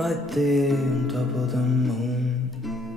right there on top of the moon.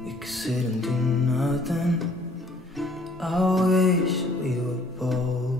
We do nothing. I wish we were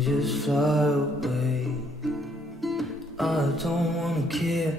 just. I don't wanna care.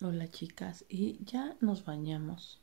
Hola chicas, y ya nos bañamos.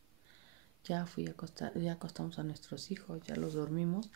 Ya fui a acostar, ya acostamos a nuestros hijos, ya los dormimos.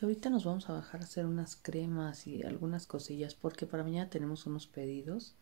Y ahorita nos vamos a bajar a hacer unas cremas y algunas cosillas porque para mañana tenemos unos pedidos.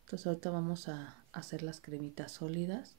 Entonces ahorita vamos a hacer las cremitas sólidas.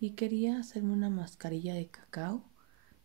Y quería hacerme una mascarilla de cacao,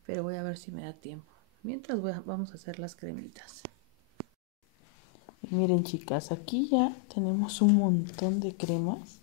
pero voy a ver si me da tiempo. Mientras vamos a hacer las cremitas. Miren chicas, aquí ya tenemos un montón de cremas.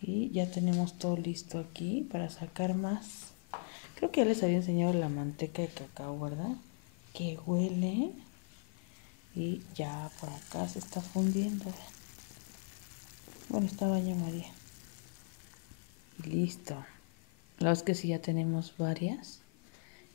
Y ya tenemos todo listo aquí para sacar más. Creo que ya les había enseñado la manteca de cacao, ¿verdad? Que huele. Y ya por acá se está fundiendo. Bueno, está baña María. Y listo. La verdad es que sí ya tenemos varias.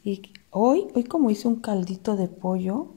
Y hoy, hoy como hice un caldito de pollo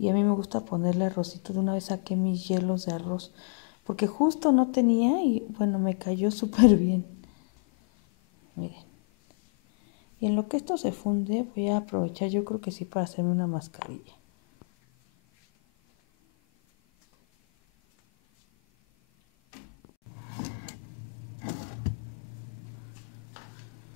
y a mí me gusta ponerle arrocito, de una vez saqué mis hielos de arroz porque justo no tenía y bueno, me cayó súper bien. Miren. Y en lo que esto se funde, voy a aprovechar yo creo que sí para hacerme una mascarilla.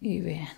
Y vean,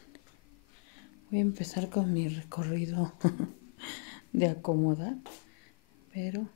voy a empezar con mi recorrido de acomodar, pero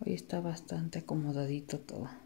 hoy está bastante acomodadito todo.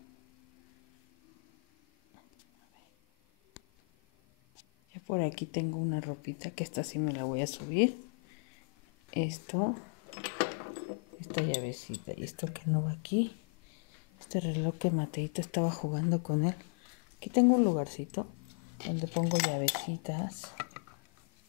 Por aquí tengo una ropita que esta sí me la voy a subir. Esto, esta llavecita y esto que no va aquí. Este reloj que Mateito estaba jugando con él. Aquí tengo un lugarcito donde pongo llavecitas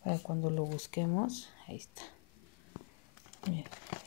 para cuando lo busquemos. Ahí está.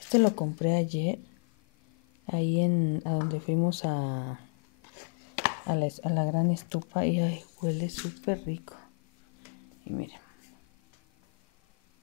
Este lo compré ayer ahí en a donde fuimos a a la, a la gran estupa y ay, huele súper rico. Y miren,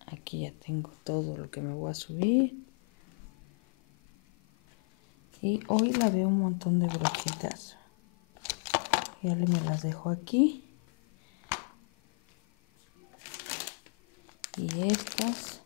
aquí ya tengo todo lo que me voy a subir. Y hoy la veo un montón de brochitas. Ya le me las dejo aquí. Y estas.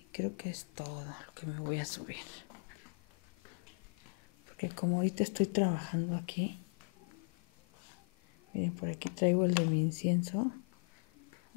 Y creo que es todo lo que me voy a subir. Porque como ahorita estoy trabajando aquí. Miren, por aquí traigo el de mi incienso.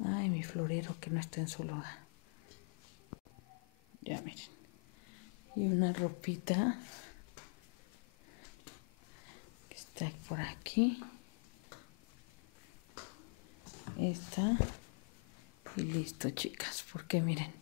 Ay, mi florero que no está en su lugar. Ya miren. Y una ropita que está por aquí. Esta. Y listo, chicas, porque miren,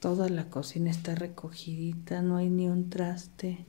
toda la cocina está recogidita, no hay ni un traste.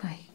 Ay,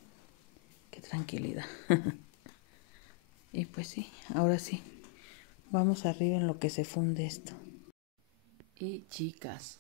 qué tranquilidad. y pues sí, ahora sí, vamos arriba en lo que se funde esto. Y chicas,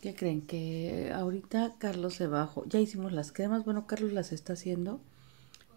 ¿qué creen? Que ahorita Carlos se bajó, ya hicimos las cremas, bueno, Carlos las está haciendo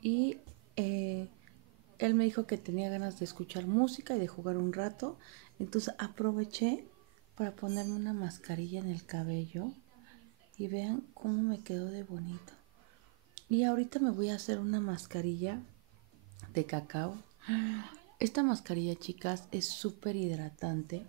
y eh, él me dijo que tenía ganas de escuchar música y de jugar un rato. Entonces aproveché para ponerme una mascarilla en el cabello. Y vean cómo me quedó de bonito. Y ahorita me voy a hacer una mascarilla de cacao. Esta mascarilla, chicas, es súper hidratante.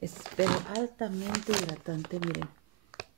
Es pero altamente hidratante. Miren,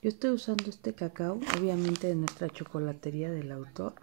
yo estoy usando este cacao, obviamente de nuestra chocolatería del autor.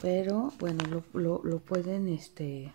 Pero bueno, lo, pueden, este,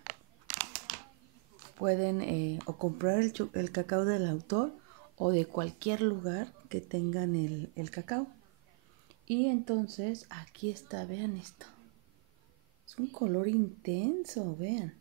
pueden eh, o comprar el cacao del autor o de cualquier lugar que tengan el, el cacao. Y entonces aquí está, vean esto. Es un color intenso, vean.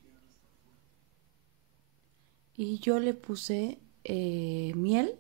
Y yo le puse eh, miel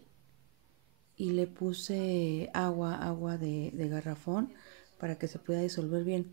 y le puse agua, agua de, de garrafón para que se pueda disolver bien.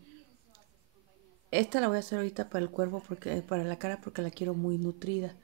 Esta la voy a hacer ahorita para el cuerpo porque para la cara porque la quiero muy nutrida.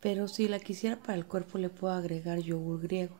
Pero si la quisiera para el cuerpo le puedo agregar yogur griego.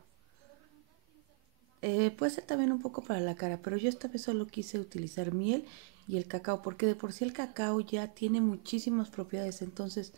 Eh, puede ser también un poco para la cara, pero yo esta vez solo quise utilizar miel y el cacao, porque de por sí el cacao ya tiene muchísimas propiedades, entonces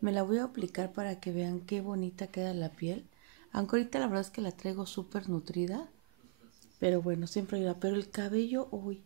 Me la voy a aplicar para que vean qué bonita queda la piel. Aunque ahorita la verdad es que la traigo súper nutrida. Pero bueno, siempre ayuda. Pero el cabello hoy,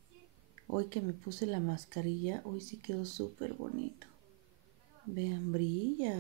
hoy que me puse la mascarilla, hoy sí quedó súper bonito. Vean, brilla.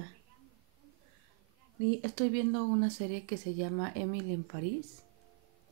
Y estoy viendo una serie que se llama Emily en París,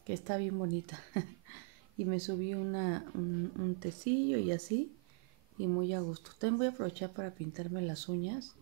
que está bien bonita. y me subí una, un, un tecillo y así, y muy a gusto. También voy a aprovechar para pintarme las uñas.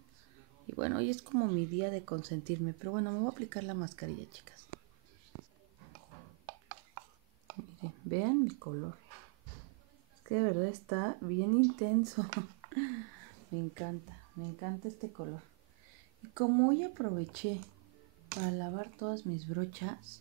Y bueno, hoy es como mi día de consentirme, pero bueno, me voy a aplicar la mascarilla, chicas. Miren, vean mi color. Es que de verdad está bien intenso. me encanta, me encanta este color. Y como hoy aproveché para lavar todas mis brochas,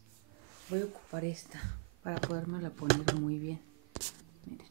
voy a ocupar esta para podérmela poner muy bien. Miren,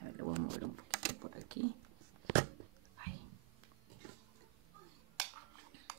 a ver, le voy a mover un poquito por aquí. Ahí.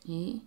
Y.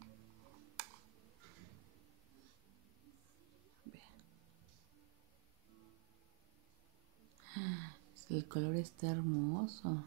El color está hermoso.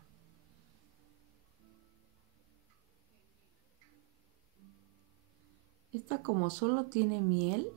Esta como solo tiene miel,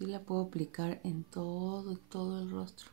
sí la puedo aplicar en todo, todo el rostro.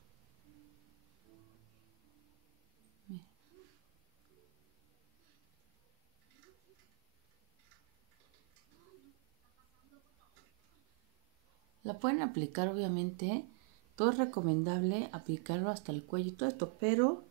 La pueden aplicar obviamente, todo es recomendable aplicarlo hasta el cuello y todo esto, pero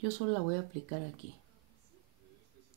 yo solo la voy a aplicar aquí.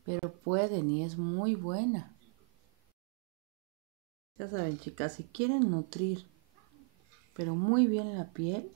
Pero pueden y es muy buena. Ya saben, chicas, si quieren nutrir, pero muy bien la piel,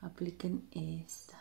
apliquen esta.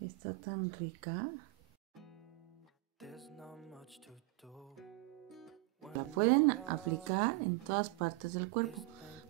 Está tan rica. La pueden aplicar en todas partes del cuerpo.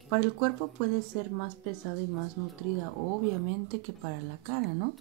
Para el cuerpo puede ser más pesada y más nutrida, obviamente que para la cara, ¿no?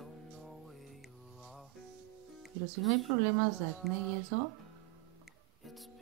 Pero si no hay problemas de acné y eso,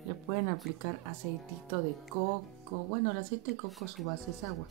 le pueden aplicar aceitito de coco. Bueno, el aceite de coco su base es agua.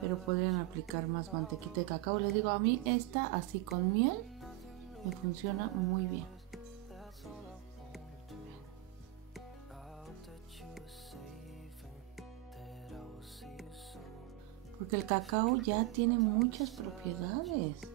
Pero podrían aplicar más mantequita de cacao. Les digo, a mí esta así con miel me funciona muy bien. Porque el cacao ya tiene muchas propiedades.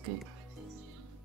Que...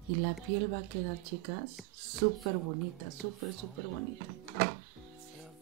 Y la piel va a quedar, chicas, súper bonita, súper, súper bonita.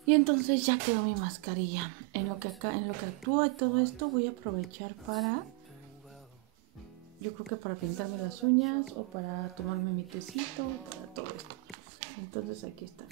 Y entonces ya quedó mi mascarilla. En lo que acá, en lo que actúa y todo esto, voy a aprovechar para... Yo creo que para pintarme las uñas o para tomarme mi tecito, para todo esto. Entonces aquí está.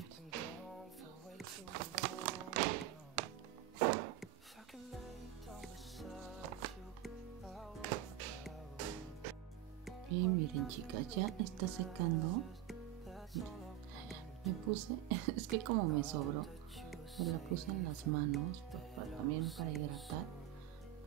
Ya está secando. me puse, es que como me sobró, me la puse en las manos, también para hidratar.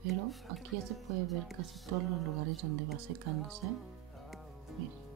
Pero aquí ya se puede ver casi todos los lugares donde va secándose. Miren.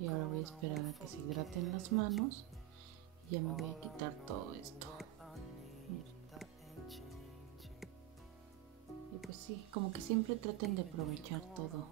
Y ahora voy a esperar a que se hidraten las manos. Y ya me voy a quitar todo esto. pues sí, como que siempre traten de aprovechar todo.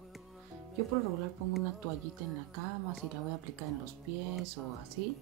Yo por lo regular pongo una toallita en la cama, si la voy a aplicar en los pies o así,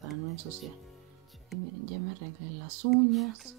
para no ensuciar. Y miren, ya me arreglé las uñas.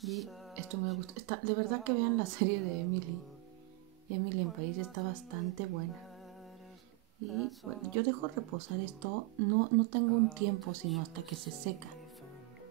Y esto me gusta. Está, de verdad que vean la serie de Emily. Emily en París está bastante buena. Y bueno, yo dejo reposar esto. No, no tengo un tiempo, sino hasta que se seca.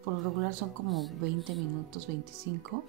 Por lo regular son como 20 minutos, 25.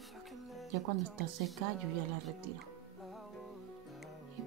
Ya cuando está seca yo ya la retiro.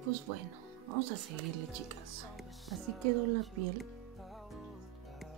Pues bueno, vamos a seguirle chicas. Así quedó la piel.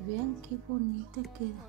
Vean qué bonita queda.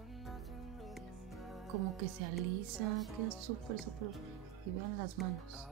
Como que se alisa, queda súper, súper. Y vean las manos.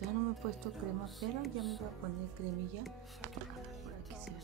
Ya no me he puesto crema, pero ya me voy a poner cremilla. Por aquí se ve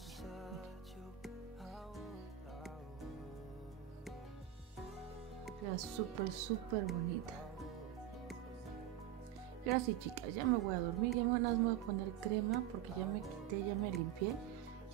Queda súper, súper bonita. Y ahora sí, chicas, ya me voy a dormir. Ya me voy a poner crema porque ya me quité, ya me limpié.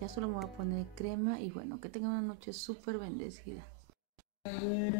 Ya solo me voy a poner crema y bueno, que tengan una noche súper bendecida.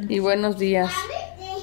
Y buenos días.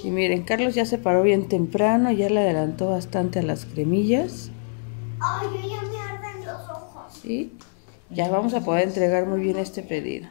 Y miren, Carlos ya se paró bien temprano, ya le adelantó bastante a las cremillas. Ay, ya me arden los ojos. Y ya vamos a poder entregar muy bien este pedido.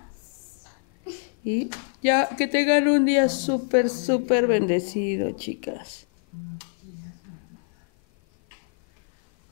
Y ya que tengan un día súper, súper bendecido, chicas.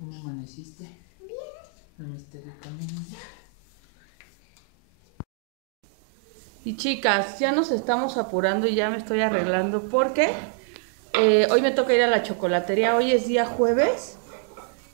¿Cómo amaneciste? Bien. Y chicas, ya nos estamos apurando y ya me estoy arreglando porque eh, hoy me toca ir a la chocolatería. Hoy es día jueves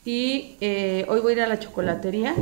y eh, hoy voy a ir a la chocolatería.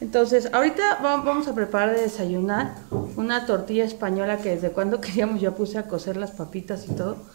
Entonces, ahorita va- vamos a preparar de desayunar una tortilla española que desde cuando queríamos ya puse a cocer las papitas y todo.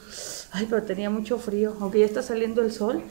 Ay, pero tenía mucho frío. Aunque ya está saliendo el sol,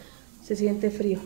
se siente frío.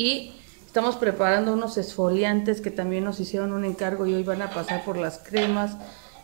Y estamos preparando unos esfoliantes que también nos hicieron un encargo y hoy van a pasar por las cremas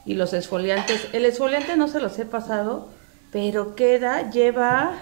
y los esfoliantes. El esfoliante no se los he pasado, pero queda, lleva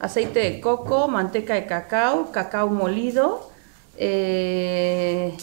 aceite de coco, manteca de cacao, cacao molido, eh,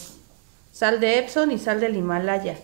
sal de Epsom y sal del Himalaya.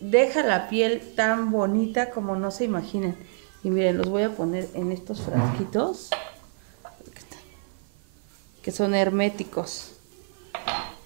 Deja la piel tan bonita como no se imaginen. Y miren, los voy a poner en estos frasquitos que son herméticos.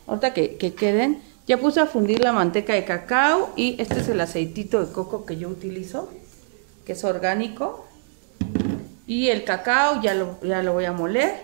Ahorita que, que queden, ya puse a fundir la manteca de cacao y este es el aceitito de coco que yo utilizo, que es orgánico. Y el cacao ya lo, ya lo voy a moler.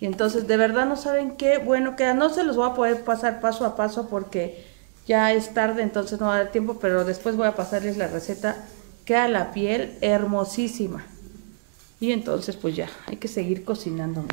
Y entonces de verdad no saben qué bueno queda. No se los voy a poder pasar paso a paso porque ya es tarde, entonces no va a dar tiempo, pero después voy a pasarles la receta. Queda la piel hermosísima. Y entonces pues ya, hay que seguir cocinando.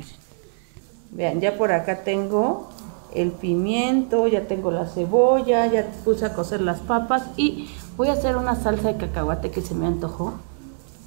Vean, ya por acá tengo el pimiento, ya tengo la cebolla, ya puse a cocer las papas y voy a hacer una salsa de cacahuate que se me antojó.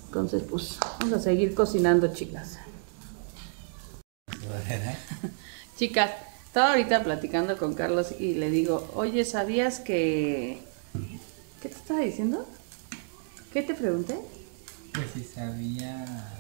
Entonces, pues vamos a seguir cocinando, chicas. Chicas, estaba ahorita platicando con Carlos y le digo, oye, ¿sabías que... ¿Qué te estaba diciendo? ¿Qué te pregunté? Pues si sabía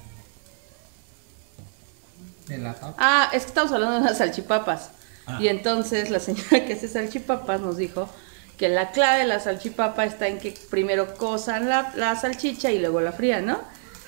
de la papa. Ah, es que estamos hablando de unas salchipapas. Ah. Y entonces la señora que hace salchipapas nos dijo que la clave de la salchipapa está en que primero cosan la, la salchicha y luego la frían, ¿no?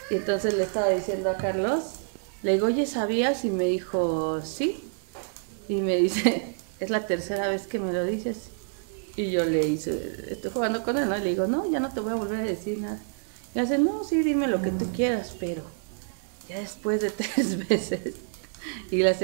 Y entonces le estaba diciendo a Carlos, le digo, oye, ¿sabías? Y me dijo, sí. Y me dice, es la tercera vez que me lo dices. Y yo le hice, estoy jugando con él, ¿no? Y le digo, no, ya no te voy a volver a decir nada. Y hace, no, sí, dime lo que tú quieras, pero ya después de tres veces. Y la,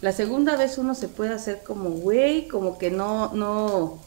la segunda vez uno se puede hacer como, güey, como que no, no,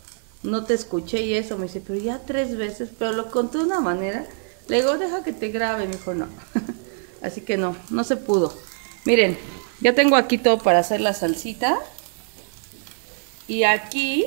no te escuché y eso. Me dice, pero ya tres veces, pero lo conté de una manera. Le digo, deja que te grabe. Me dijo, no. Así que no, no se pudo. Miren, ya tengo aquí todo para hacer la salsita. Y aquí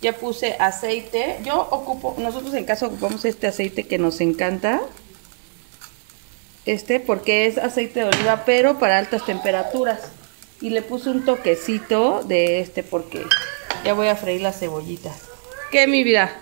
ya puse aceite. Yo ocupo, nosotros en casa ocupamos este aceite que nos encanta. Este porque es aceite de oliva, pero para altas temperaturas. Y le puse un toquecito de este porque ya voy a freír las cebollitas. ¿Qué, mi vida?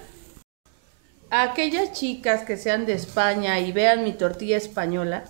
Aquellas chicas que sean de España y vean mi tortilla española,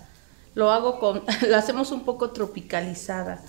lo hago con, la hacemos un poco tropicalizada.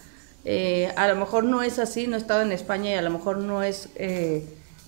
Eh, a lo mejor no es así, no he estado en España y a lo mejor no es eh,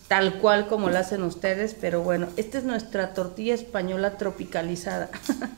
tal cual como la hacen ustedes, pero bueno, esta es nuestra tortilla española tropicalizada,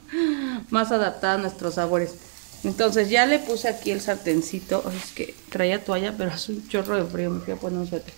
más adaptada a nuestros sabores. Entonces ya le puse aquí el sartencito, es que traía toalla, pero hace un chorro de frío, me fui a poner un suéter.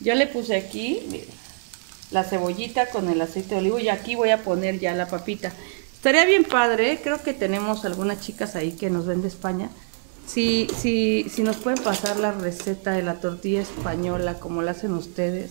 Ya le puse aquí, la cebollita con el aceite de olivo y aquí voy a poner ya la papita. Estaría bien padre, creo que tenemos algunas chicas ahí que nos ven de España. Si, si, si nos pueden pasar la receta de la tortilla española como la hacen ustedes,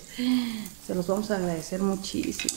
se los vamos a agradecer muchísimo.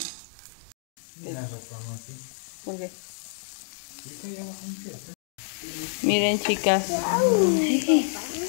Miren, chicas.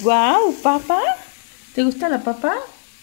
Wow, papa. ¿Te gusta la papa?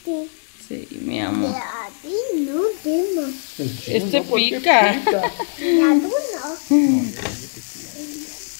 Sí. Sí, mi amor. A ti no tengo. Este pica. A tú no.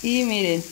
Y miren,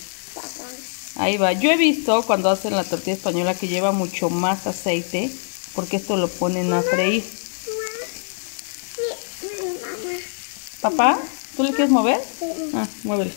ahí va. Yo he visto cuando hacen la tortilla española que lleva mucho más aceite, porque esto lo ponen a freír. Papá, ¿tú le quieres mover? Ah, muévele.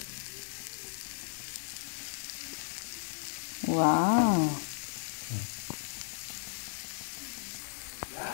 Wow.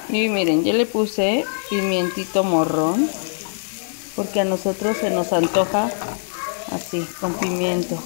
Y miren, yo le puse pimientito morrón. Porque a nosotros se nos antoja así, con pimiento.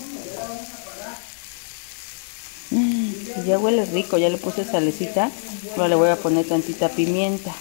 Mm, ya huele rico, ya le puse salecita. Ahora le voy a poner tantita pimienta.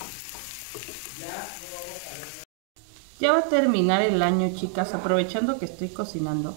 Ya va a terminar el año, chicas, aprovechando que estoy cocinando.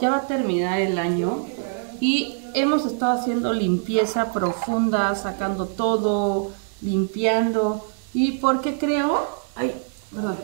Ya va a terminar el año y hemos estado haciendo limpieza profunda, sacando todo, limpiando. Y porque creo, ay, perdón,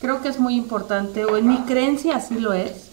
creo que es muy importante, o en mi creencia así lo es,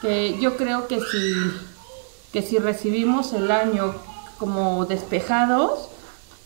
que yo creo que si, que si recibimos el año como despejados,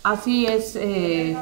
así es, eh,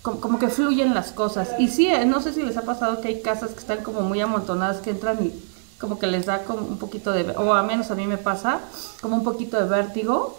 como, que fluyen las cosas. Y sí, eh, no sé si les ha pasado que hay casas que están como muy amontonadas, que entran y como que les da como un poquito de, o a menos a mí me pasa, como un poquito de vértigo.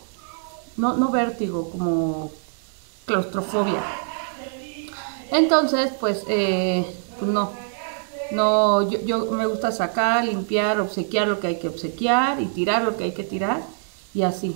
No, no vértigo, como claustrofobia. Entonces, pues, eh, pues no. No, yo, yo me gusta sacar, limpiar, obsequiar lo que hay que obsequiar y tirar lo que hay que tirar y así.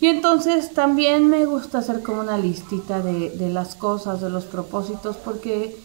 Y entonces también me gusta hacer como una listita de, de las cosas, de los propósitos, porque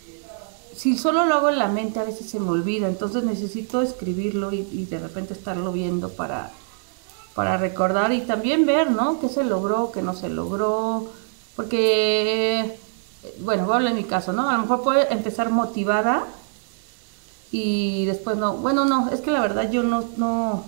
si solo lo hago en la mente a veces se me olvida, entonces necesito escribirlo y, y de repente estarlo viendo para, para recordar y también ver, ¿no? ¿Qué se logró, qué no se logró? Porque, bueno, voy a hablar en mi caso, ¿no? A lo mejor puedo empezar motivada y después no. Bueno, no, es que la verdad yo no, no,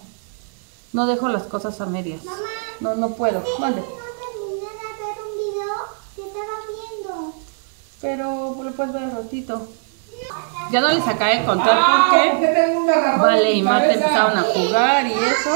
no dejo las cosas a medias. No, no puedo. Vale. No terminé de ver un video que estaba viendo. Pero lo puedes ver un ratito. Ya no les acabé de contar porque Vale y Marta empezaron a jugar y eso.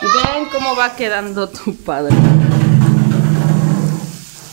Y vean cómo va quedando tu padre.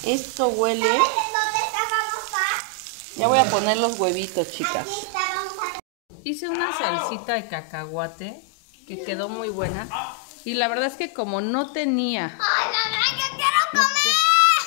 Esto huele. ¿En dónde estaba papá? Ya voy a poner los huevitos, chicas. Hice una salsita de cacahuate que quedó muy buena. Y la verdad es que como no tenía... ¡Ay, mamá, yo quiero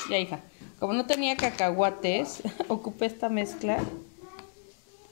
te- Ya, hija. Como no tenía cacahuates, ocupé esta mezcla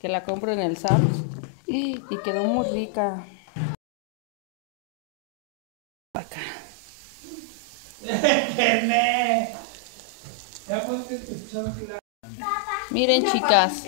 que la compro en el Sams y quedó muy rica. Acá. Miren, chicas.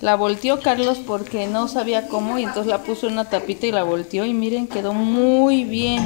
La volteó Carlos porque no sabía cómo y entonces la puso en una tapita y la volteó y miren, quedó muy bien.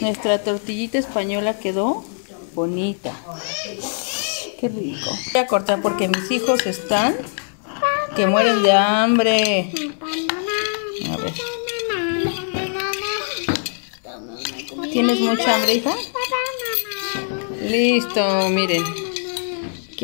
Nuestra tortillita española quedó bonita. Qué rico. Voy a cortar porque mis hijos están que mueren de hambre. A ver. ¿Tienes mucha hambre, hija? Listo, miren.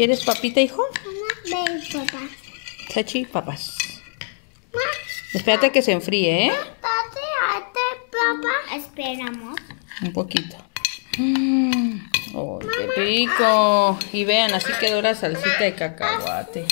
¿Quieres papita, hijo? Ven, papá. Chachi, papas. Espérate que se enfríe, ¿eh? Papá. Esperamos. Un poquito. Mm, ¡Oh, qué rico! Y vean, así quedó la salsita de cacahuate.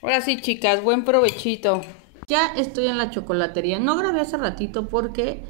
Ahora sí, chicas, buen provechito. Ya estoy en la chocolatería. No grabé hace ratito porque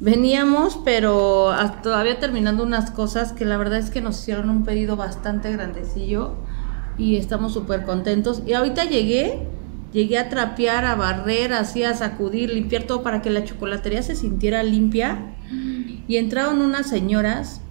veníamos, pero todavía terminando unas cosas que la verdad es que nos hicieron un pedido bastante grandecillo y estamos súper contentos. Y ahorita llegué, llegué a trapear, a barrer, así a sacudir, limpiar todo para que la chocolatería se sintiera limpia. Y entraron unas señoras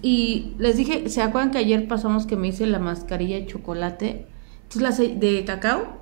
y les dije, ¿se acuerdan que ayer pasamos que me hice la mascarilla de chocolate? Entonces, la de cacao.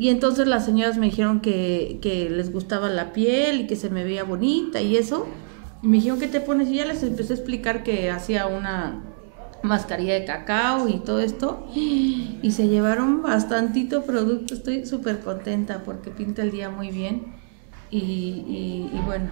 Y entonces las señoras me dijeron que, que les gustaba la piel y que se me veía bonita y eso. Y me dijeron, ¿qué te pones? Y ya les empecé a explicar que hacía una mascarilla de cacao y todo esto. Y se llevaron bastantito producto. Estoy súper contenta porque pinta el día muy bien. Y, y- y bueno,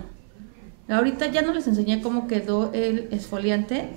ahorita ya no les enseñé cómo quedó el esfoliante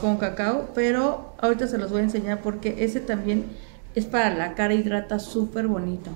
con cacao, pero ahorita se los voy a enseñar porque ese también es para la cara, hidrata súper bonito.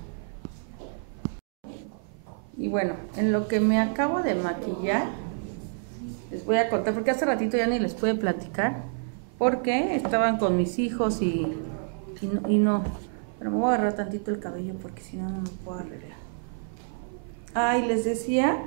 Y bueno, en lo que me acabo de maquillar, les voy a contar, porque hace ratito ya ni les pude platicar, porque estaban con mis hijos y, y, no. Pero me voy a agarrar tantito el cabello porque si no, no me puedo arreglar. Ay, les decía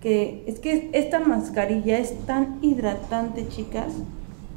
que es que esta mascarilla es tan hidratante, chicas.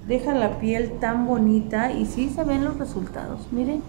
Deja la piel tan bonita y sí se ven los resultados. Miren,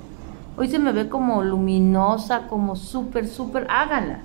hoy se me ve como luminosa, como súper, súper. Háganla,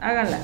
háganla.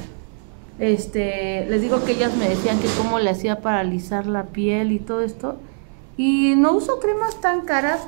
Este, les digo que ellas me decían que cómo le hacía para alisar la piel y todo esto. Y no uso cremas tan caras,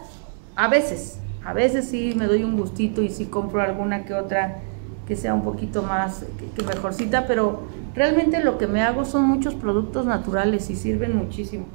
a veces. A veces sí me doy un gustito y sí compro alguna que otra que sea un poquito más, que, que mejorcita, pero realmente lo que me hago son muchos productos naturales y sirven muchísimo.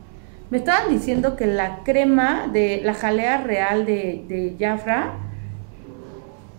Me estaban diciendo que la crema de la jalea real de, de Jafra,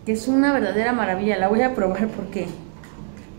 que es una verdadera maravilla, la voy a probar porque,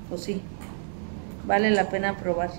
pues sí, vale la pena probar.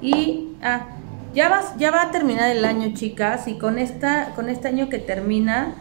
Y, ah, ya, vas, ya va a terminar el año, chicas, y con, esta, con este año que termina,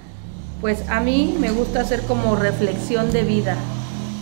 pues a mí me gusta hacer como reflexión de vida,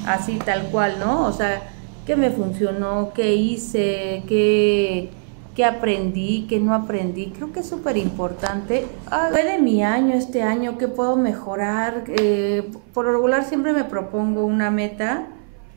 así tal cual, ¿no? O sea, qué me funcionó, qué hice, qué, qué aprendí, qué no aprendí. Creo que es súper importante. Ah, ¿Qué de mi año, este año? ¿Qué puedo mejorar? Eh, por regular siempre me propongo una meta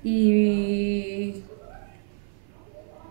y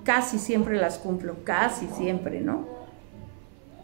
casi siempre las cumplo, casi siempre, ¿no?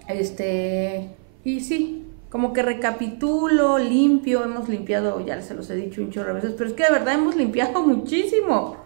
Este, y sí, como que recapitulo, limpio, hemos limpiado, ya se los he dicho un chorro de veces, pero es que de verdad hemos limpiado muchísimo,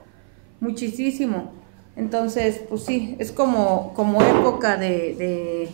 muchísimo. Entonces, pues sí, es como, como época de,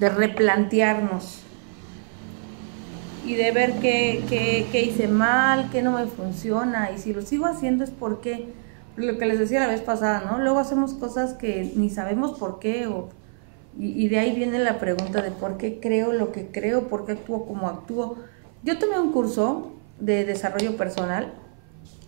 replantearnos y de ver qué, hice mal, qué no me funciona, y si lo sigo haciendo es porque, lo que les decía la vez pasada, ¿no? Luego hacemos cosas que ni sabemos por qué, y, y de ahí viene la pregunta de por qué creo lo que creo, por qué actúo como actúo. Yo tomé un curso de desarrollo personal,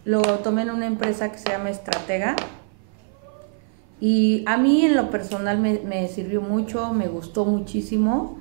lo tomé en una empresa que se llama Estratega, y a mí en lo personal me, me sirvió mucho, me gustó muchísimo,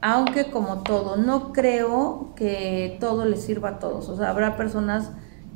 aunque como todo, no creo que todo les sirva a todos. O sea, habrá personas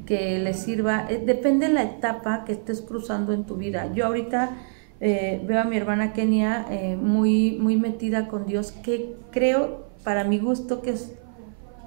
que les sirva, eh, depende de la etapa que estés cruzando en tu vida. Yo ahorita eh, veo a mi hermana Kenia eh, muy, muy metida con Dios, que creo, para mi gusto, que es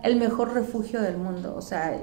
el mejor refugio del mundo. O sea,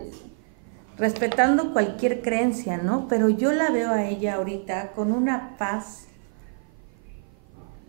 respetando cualquier creencia, ¿no? Pero yo la veo a ella ahorita con una paz.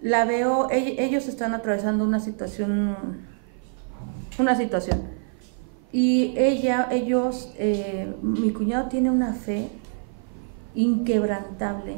La veo, ell- ellos están atravesando una situación, una situación. Y ella, ellos, eh, mi cuñado tiene una fe inquebrantable.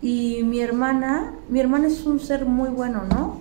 Y mi hermana, mi hermana es un ser muy bueno, ¿no?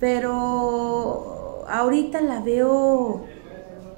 Pero ahorita la veo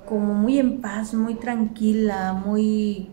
como muy en paz, muy tranquila, muy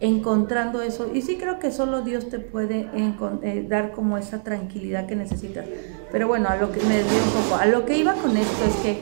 encontrando eso. Y sí creo que solo Dios te puede eh, dar como esa tranquilidad que necesitas. Pero bueno, a lo que me desvío un poco, a lo que iba con esto es que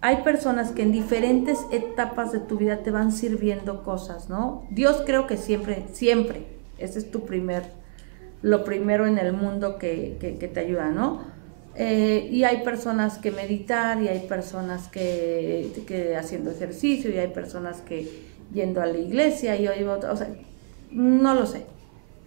hay personas que en diferentes etapas de tu vida te van sirviendo cosas, ¿no? Dios creo que siempre, siempre, ese es tu primer, lo primero en el mundo que, que- que te ayuda, ¿no? Eh, y hay personas que meditar, y hay personas que, haciendo ejercicio, y hay personas que yendo a la iglesia, y otra, o sea, no lo sé.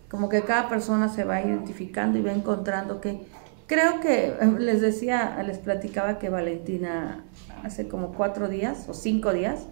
Como que cada persona se va identificando y va encontrando que, creo que, les decía, les platicaba que Valentina hace como cuatro días o cinco días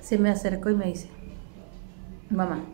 se me acercó y me dice, mamá,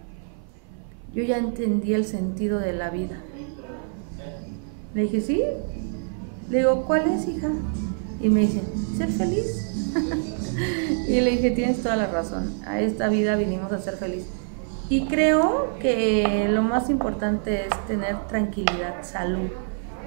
yo ya entendí el sentido de la vida. Le dije, sí. Le digo, ¿cuál es, hija? Y me dice, ser feliz. y le dije, tienes toda la razón. A esta vida vinimos a ser feliz. Y creo que lo más importante es tener tranquilidad, salud.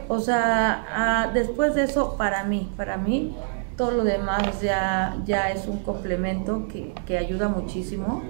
O sea, ah, después de eso, para mí, para mí, todo lo demás ya, ya es un complemento que, que ayuda muchísimo.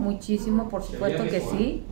Muchísimo, por supuesto que sí.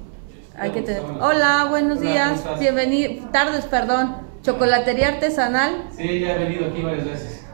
Hay que tener. Hola, buenos días. ¿cómo estás? Bienvenido. Tardes, perdón. Chocolatería artesanal. Sí, ya he venido aquí varias veces.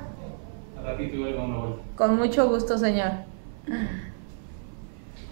Al ratito igual da una vuelta. Con mucho gusto, señor.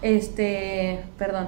Este, perdón.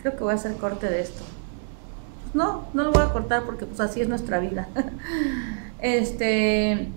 Creo que voy a hacer corte de esto. Pues no, no lo voy a cortar porque pues así es nuestra vida. Este,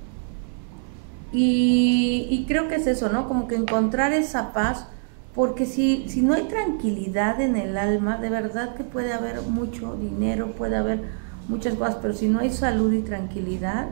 y, y creo que es eso, ¿no? Como que encontrar esa paz, porque si, si no hay tranquilidad en el alma, de verdad que puede haber mucho dinero, puede haber muchas cosas, pero si no hay salud y tranquilidad,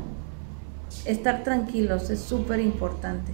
estar tranquilos es súper importante.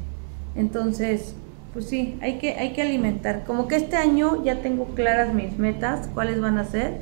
Entonces, pues sí, hay que, hay que alimentar. Como que este año ya tengo claras mis metas, cuáles van a ser.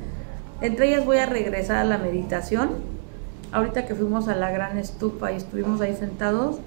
Entre ellas voy a regresar a la meditación. Ahorita que fuimos a la gran estupa y estuvimos ahí sentados,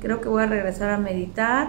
creo que voy a regresar a meditar,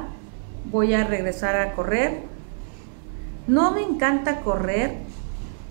voy a regresar a correr. No me encanta correr,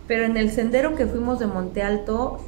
pero en el sendero que fuimos de Monte Alto,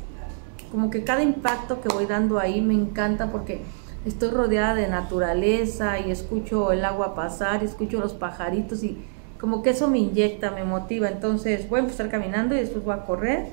como que cada impacto que voy dando ahí me encanta porque estoy rodeada de naturaleza y escucho el agua pasar, y escucho los pajaritos y como que eso me inyecta, me motiva. Entonces voy a empezar caminando y después voy a correr.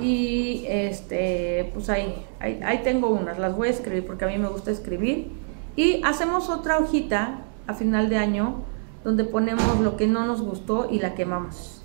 Y este, pues ahí, ahí, tengo unas, las voy a escribir porque a mí me gusta escribir. Y hacemos otra hojita a final de año donde ponemos lo que no nos gustó y la quemamos.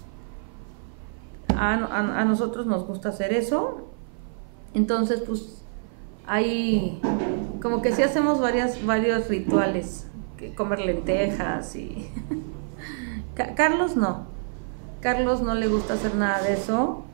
A nosotros nos gusta hacer eso. Entonces, pues hay como que sí hacemos varios rituales, que comer lentejas y... Ca- Carlos no. Carlos no le gusta hacer nada de eso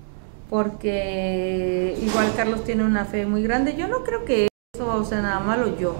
porque igual Carlos tiene una fe muy grande. Yo no creo que eso sea nada malo yo.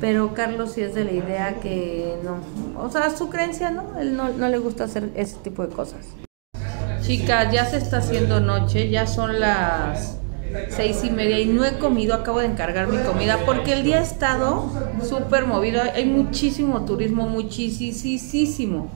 Pero Carlos sí es de la idea que no. O sea, su creencia, ¿no? Él no, no le gusta hacer ese tipo de cosas. Chicas, ya se está haciendo noche, ya son las seis y media y no he comido, acabo de encargar mi comida porque el día ha estado súper movido, hay muchísimo turismo, muchísimo.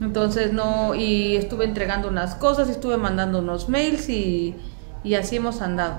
Entonces no, y estuve entregando unas cosas, estuve mandando unos mails y, y así hemos andado.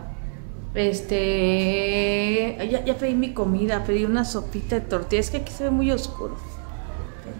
Este, ya, ya pedí mi comida, pedí una sopita de tortilla, es que aquí se ve muy oscuro.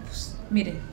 Pues, miren.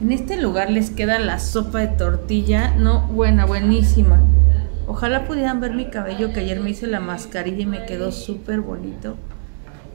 En este lugar les queda la sopa de tortilla, no, buena, buenísima. Ojalá pudieran ver mi cabello que ayer me hice la mascarilla y me quedó súper bonito.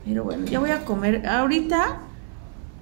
Pero bueno, ya voy a comer. Ahorita,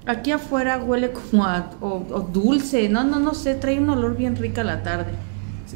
aquí afuera huele como a o, dulce, no, no, no sé, trae un olor bien rico a la tarde.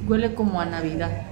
Huele como a Navidad.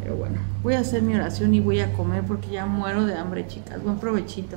Pero bueno, voy a hacer mi oración y voy a comer porque ya muero de hambre, chicas. Buen provechito.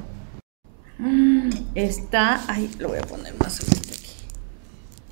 Mm, está, ay, lo voy a poner más ahorita.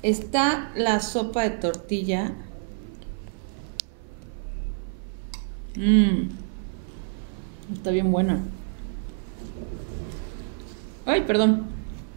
Está la sopa de tortilla. Mmm. Está bien buena. Ay, perdón.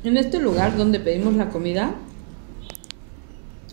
En este lugar donde pedimos la comida,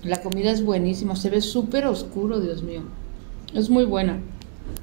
la comida es buenísima. Se ve súper oscuro, Dios mío. Es muy buena.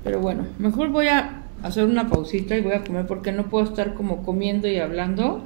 Pero bueno, mejor voy a hacer una pausita y voy a comer porque no puedo estar como comiendo y hablando.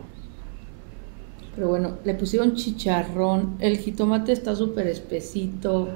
Pero bueno, le pusieron chicharrón. El jitomate está súper espesito.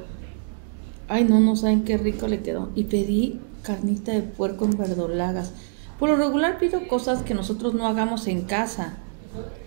Ay, no, no saben qué rico le quedó. Y pedí carnita de puerco en verdolagas. Por lo regular pido cosas que nosotros no hagamos en casa.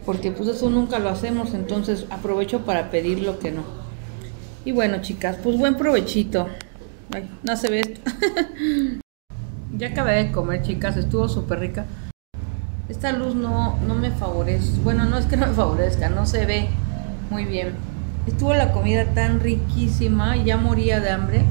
Porque pues eso nunca lo hacemos. Entonces aprovecho para pedir lo que no. Y bueno, chicas, pues buen provechito. Ay, no se ve esto. ya acabé de comer, chicas. Estuvo súper rica. Esta luz no, no me favorece. Bueno, no es que no me favorezca, no se ve muy bien. Estuvo la comida tan riquísima ya moría de hambre.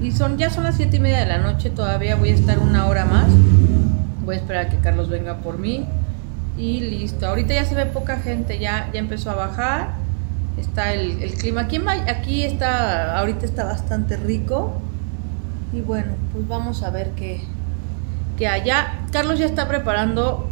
Y son, ya son las siete y media de la noche, todavía voy a estar una hora más. Voy a esperar a que Carlos venga por mí. Y listo. Ahorita ya se ve poca gente, ya, ya empezó a bajar. Está el, el clima. Aquí, aquí está, ahorita está bastante rico. Y bueno, pues vamos a ver qué, que allá Carlos ya está preparando,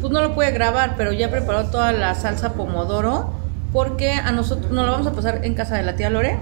pues no lo puede grabar, pero ya preparó toda la salsa pomodoro porque a nosotros nos la vamos a pasar en casa de la tía Lore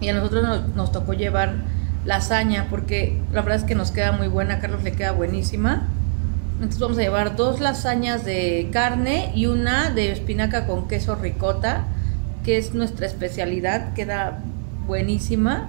y a nosotros nos, nos tocó llevar lasaña porque la verdad es que nos queda muy buena, a Carlos le queda buenísima. Entonces vamos a llevar dos lasañas de carne y una de espinaca con queso ricota, que es nuestra especialidad, queda buenísima.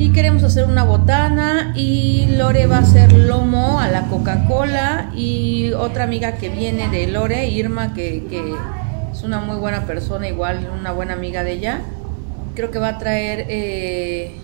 Y queremos hacer una botana y Lore va a hacer lomo a la Coca-Cola y otra amiga que viene de Lore, Irma, que, que es una muy buena persona, igual una buena amiga de ella, creo que va a traer, eh,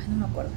ay, no me acuerdo,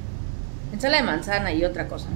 ensalada de manzana y otra cosa.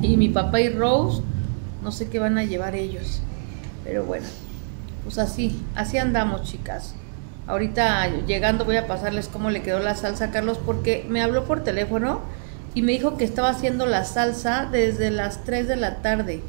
Y mi papá y Rose, no sé qué van a llevar ellos, pero bueno, pues así, así andamos chicas. Ahorita llegando voy a pasarles cómo le quedó la salsa a Carlos porque me habló por teléfono y me dijo que estaba haciendo la salsa desde las 3 de la tarde.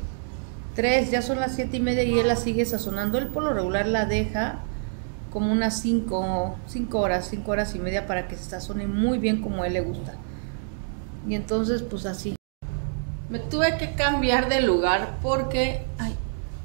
3, ya son las 7 y media y él la sigue sazonando. Él por lo regular la deja como unas 5 cinco horas, 5 horas y media para que se sazone muy bien como a él le gusta. Y entonces pues así. Me tuve que cambiar de lugar porque ay,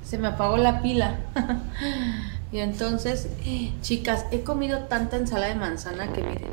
se me apagó la pila. Y entonces, chicas, he comido tanta ensalada de manzana que miren,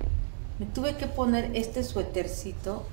me tuve que poner este suétercito,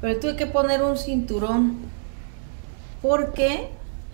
pero tuve que poner un cinturón porque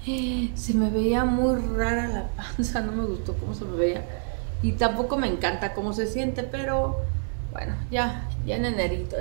se me veía muy rara la panza, no me gustó cómo se me veía y tampoco me encanta cómo se siente, pero bueno, ya, ya en enerito.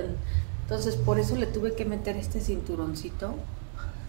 Entonces por eso le tuve que meter este cinturoncito.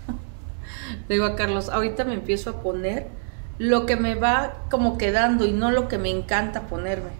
le digo a Carlos, ahorita me empiezo a poner lo que me va como quedando y no lo que me encanta ponerme.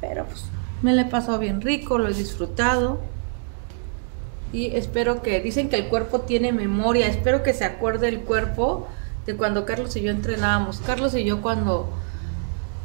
Pero pues me le he pasado bien rico, lo he disfrutado. Y espero que, dicen que el cuerpo tiene memoria, espero que se acuerde el cuerpo de cuando Carlos y yo entrenábamos. Carlos y yo cuando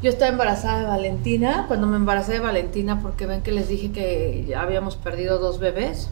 yo estaba embarazada de Valentina, cuando me embaracé de Valentina, porque ven que les dije que ya habíamos perdido dos bebés.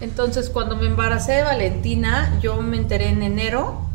Entonces cuando me embaracé de Valentina, yo me enteré en enero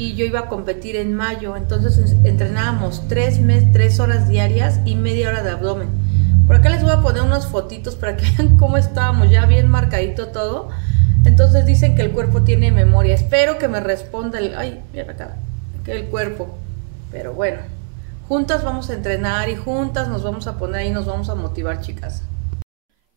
y yo iba a competir en mayo. Entonces entrenábamos tres, mes, tres horas diarias y media hora de abdomen. Por acá les voy a poner unas fotitos para que vean cómo estábamos, ya bien marcadito todo. Entonces dicen que el cuerpo tiene memoria. Espero que me responda el... Ay, mira acá. Que el cuerpo. Pero bueno, juntas vamos a entrenar y juntas nos vamos a poner y nos vamos a motivar, chicas.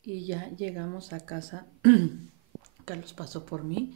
Y ya llegamos a casa. Carlos pasó por mí.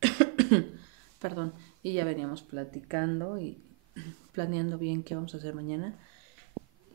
Perdón. Y ya veníamos platicando y planeando bien qué vamos a hacer mañana.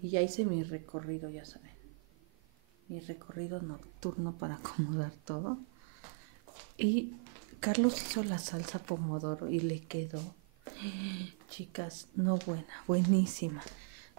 Y ya hice mi recorrido, ya saben. Mi recorrido nocturno para acomodar todo. Y Carlos hizo la salsa pomodoro y le quedó. Chicas, no buena, buenísima.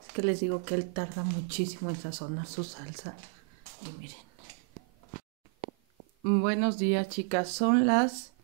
Es que les digo que él tarda muchísimo en sazonar su salsa. Y miren. Buenos días, chicas. Son las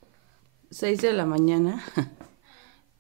6 de la mañana.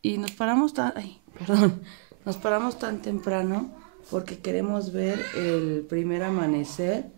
y nos paramos tan, ay, perdón, nos paramos tan temprano porque queremos ver el primer amanecer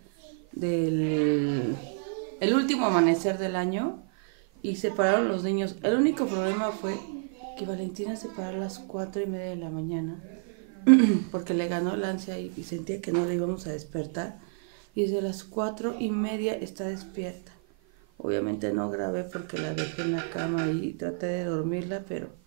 del el último amanecer del año y se pararon los niños. El único problema fue que Valentina se paró a las cuatro y media de la mañana porque le ganó la ansia y, y sentía que no le íbamos a despertar y desde las cuatro y media está despierta. Obviamente no grabé porque la dejé en la cama y traté de dormirla, pero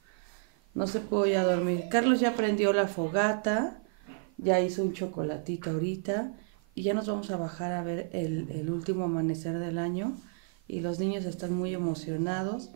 no se pudo ya dormir. Carlos ya prendió la fogata, ya hizo un chocolatito ahorita y ya nos vamos a bajar a ver el, último amanecer del año y los niños están muy emocionados.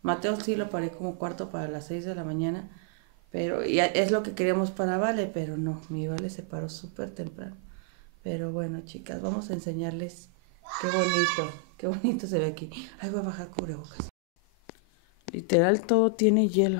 Mateo sí lo paré como cuarto para las seis de la mañana, pero es lo que queríamos para Vale, pero no, mi Vale se paró súper temprano. Pero bueno, chicas, vamos a enseñarles qué bonito, qué bonito se ve aquí. Ay, voy a bajar cubrebocas. Literal todo tiene hielo.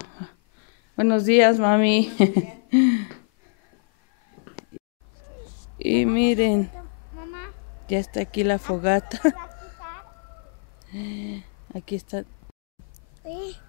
Buenos días, mami. y miren, ya está aquí la fogata. Aquí está.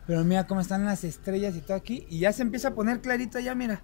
Pero mira cómo están las estrellas y todo aquí. Y ya se empieza a poner clarito ya, mira.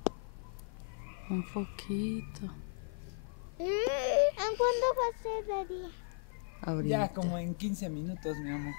Un poquito. ¿En cuándo va a ser de día? Ahorita. Ya como en 15 minutos, mi amor.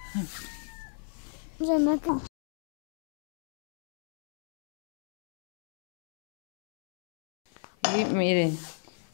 Y miren,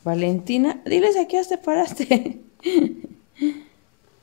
Valentina, diles a qué hora te paraste.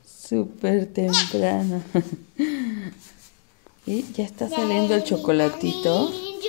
Súper temprano. y ya está saliendo el chocolatito. Y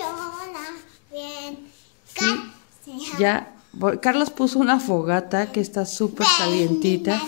ya, Carlos puso una fogata que está súper calientita.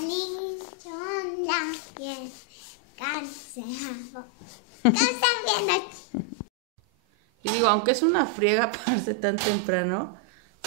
Y digo, aunque es una friega pararse tan temprano,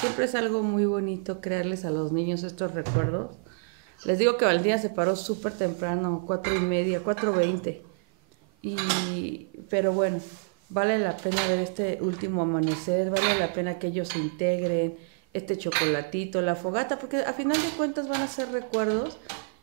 siempre es algo muy bonito crearles a los niños estos recuerdos. Les digo que Valdía se paró súper temprano, cuatro y media, cuatro veinte. Y, pero bueno, vale la pena ver este último amanecer, vale la pena que ellos se integren, este chocolatito, la fogata, porque a final de cuentas van a ser recuerdos.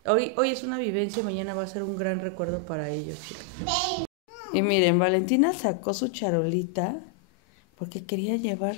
Hoy, hoy es una vivencia, mañana va a ser un gran recuerdo para ellos. Y miren, Valentina sacó su charolita porque quería llevar.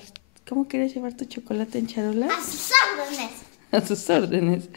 ¿Cómo querías llevar tu chocolate en charola? A sus órdenes. A sus órdenes.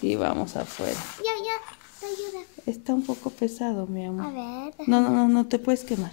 Y vamos afuera. Yo, yo, te ayudo. Está un poco pesado, mi A amor. ver. No, no, no, no te puedes quemar.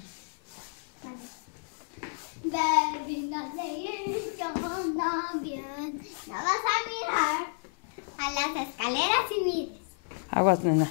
Baby, no sé ir, yo no bien. No vas a mirar a las escaleras y mires. Aguas, nena.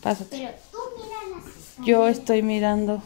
Pásate. Pero tú mira las escaleras. Yo estoy mirando.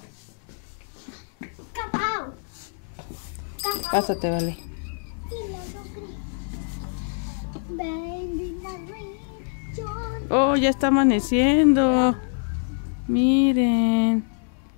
Pásate, vale. Oh, ya está amaneciendo. Miren.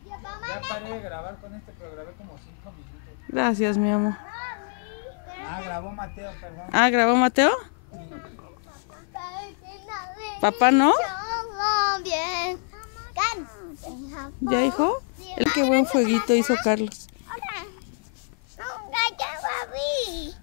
Ya paré de grabar con este, pero grabé como 5 minutos. Gracias, mi amor. Ah, grabó Mateo, perdón. Ah, ¿grabó Mateo? ¿Papá no? Bien. ¿Ya, hijo? El qué buen fueguito hizo Carlos.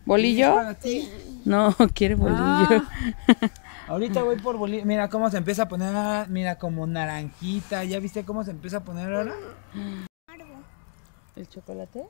¿Bolillo? Para ti. No, quiere bolillo. Ahorita voy por bolillo. Mira cómo se empieza a poner, mira, como naranjita. ¿Ya viste cómo se empieza a poner ahora? ¿El chocolate?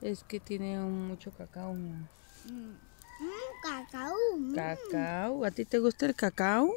Es que tiene un- mucho cacao. mi amor. Cacao. ¿Cacao? ¿A ti te gusta el cacao?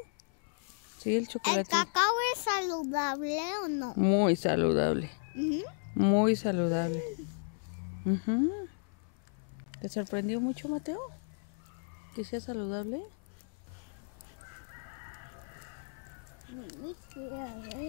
Sí, el ¿El chocolate. cacao es saludable o no? Muy saludable. Ujú. Muy saludable. ¿Te sorprendió mucho, Mateo? ¿Que sea saludable?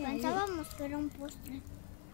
Pensábamos que era un postre.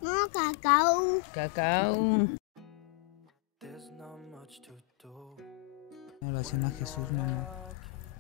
No, cacao. Cacao. Do. Oración a Jesús, mamá.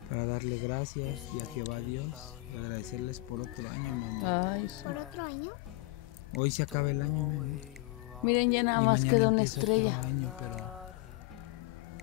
Para darle gracias y a Jehová Dios. Y agradecerles por otro año, mamá. Ay, sí. ¿Por otro año? Hoy se acaba el año, mamá. Miren, ya nada Y más quedó una estrella. año, pero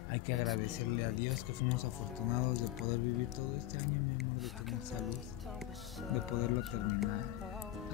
hay que agradecerle a Dios que fuimos afortunados de poder vivir todo este año, mi amor, de tener salud, de poderlo terminar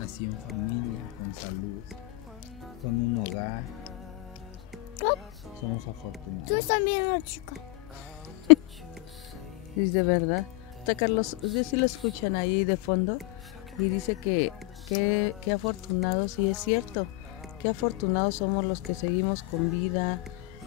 así en familia, con salud, con un hogar. Somos Tú afortunados. también, chica. Sí, de verdad. Hasta Carlos, ustedes sí lo escuchan ahí de fondo y dice que que qué afortunados, y es cierto, qué afortunados somos los que seguimos con vida,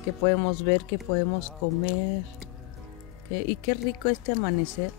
que podemos ver, que podemos comer. que- y qué rico este amanecer.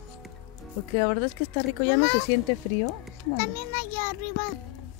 Porque la verdad es que está rico, ya no se siente frío. También allá arriba.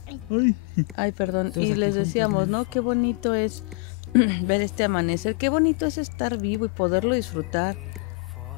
Ay, Ay, perdón. Y les decíamos. ¿no? Qué bonito es ver este amanecer. Qué bonito es estar vivo y poderlo disfrutar.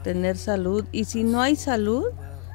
Tener salud. Y si no hay salud,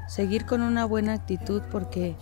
seguir con una buena actitud porque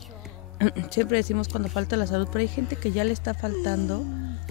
siempre decimos cuando falta la salud, pero hay gente que ya le está faltando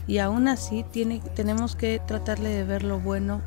y aún así tiene, tenemos que tratarle de ver lo bueno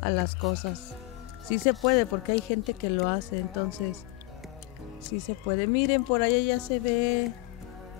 a las cosas. Sí se puede porque hay gente que lo hace, entonces sí se puede. Miren, por allá ya se ve,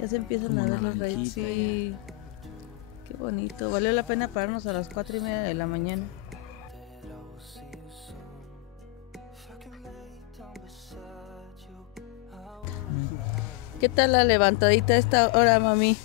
ya se empiezan Como a ver los naranjita Sí, qué bonito. Valió la pena pararnos a las cuatro y media de la mañana. ¿Qué tal la levantadita a esta hora, mami?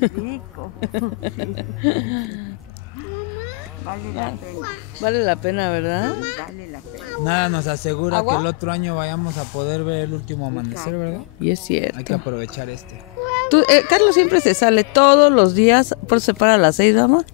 Vale la pena, ¿verdad? Nada nos asegura ¿Agua? que el otro año vayamos a poder ver el último amanecer, ¿verdad? Y es cierto. Hay que aprovechar este. Tú, eh, Carlos siempre se sale todos los días, por eso se para a las seis, amor.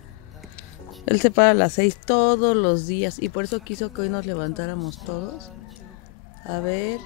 Él se para a las seis todos los días y por eso quiso que hoy nos levantáramos todos a ver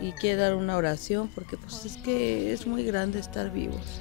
y quiere dar una oración porque pues es que es muy grande estar vivos.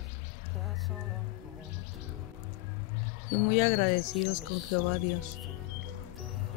Y muy agradecidos con Jehová Dios.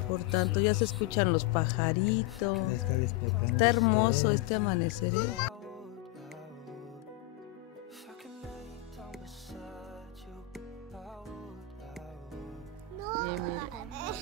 Por tanto, ya se escuchan los pajaritos. Está hermoso este amanecer. ¿eh?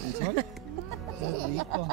¿El sol? Qué rico.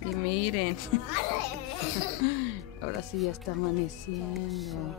Y miren. Ahora sí ya está amaneciendo.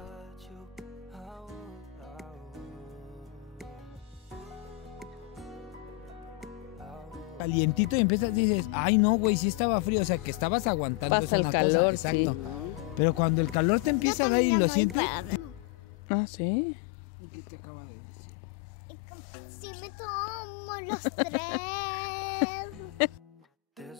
Calientito y empiezas, dices, ay no, güey, sí estaba frío, o sea, que estabas aguantando. Pasa el calor, cosa, sí. exacto. Pero cuando el calor te empieza a dar y lo sientes. Ah, sí. ¿Qué te acaba de decir? Si me tomo los tres.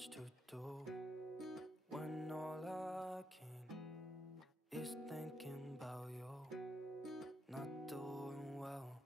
Much to do when all I can is thinking about you. Not doing well.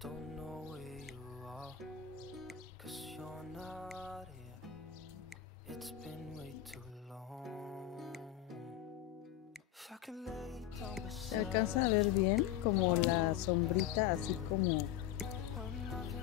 Don't know where you are, cause you're not here. It's been way too long. If I can lay down Se alcanza a ver bien como la sombrita, así como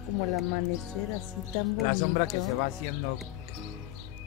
como el amanecer, así tan bonito. La sombra que se va haciendo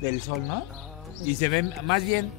del sol, ¿no? Y se ven, más bien,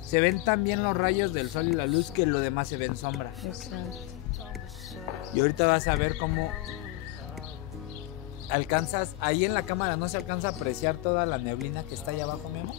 se ven también los rayos del sol y la luz que lo demás se ve en sombra. Exacto. Y ahorita vas a ver cómo ¿Alcanzas, ahí en la cámara no se alcanza a apreciar toda la neblina que está allá abajo, mi amor?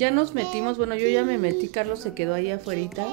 Ya nos metimos, bueno, yo ya me metí, Carlos se quedó ahí afuera.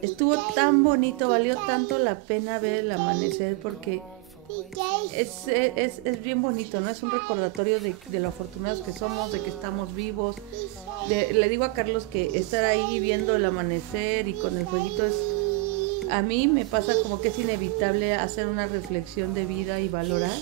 Estuvo tan bonito, valió tanto la pena ver el amanecer porque es, es, es bien bonito, ¿no? Es un recordatorio de, de lo afortunados que somos, de que estamos vivos. Le digo a Carlos que estar ahí viendo el amanecer y con el fueguito es... A mí me pasa como que es inevitable hacer una reflexión de vida y valorar.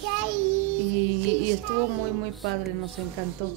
Y, y estuvo muy, muy padre, nos encantó.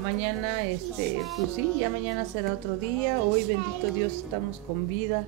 Mañana, este, pues sí, ya mañana será otro día. Hoy, bendito Dios, estamos con vida.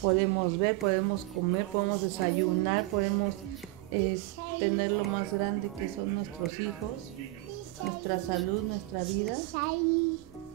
Podemos ver, podemos comer, podemos desayunar, podemos tener lo más grande que son nuestros hijos, nuestra salud, nuestra vida.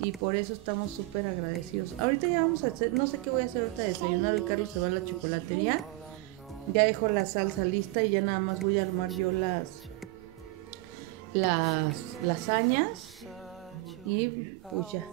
Y por eso estamos súper agradecidos. Ahorita ya vamos a hacer, no sé qué voy a hacer ahorita de desayunar. Hoy Carlos se va a la chocolatería. Ya dejo la salsa lista y ya nada más voy a armar yo las las lasañas y pues ya,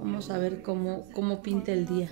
vamos a ver cómo, cómo pinta el día.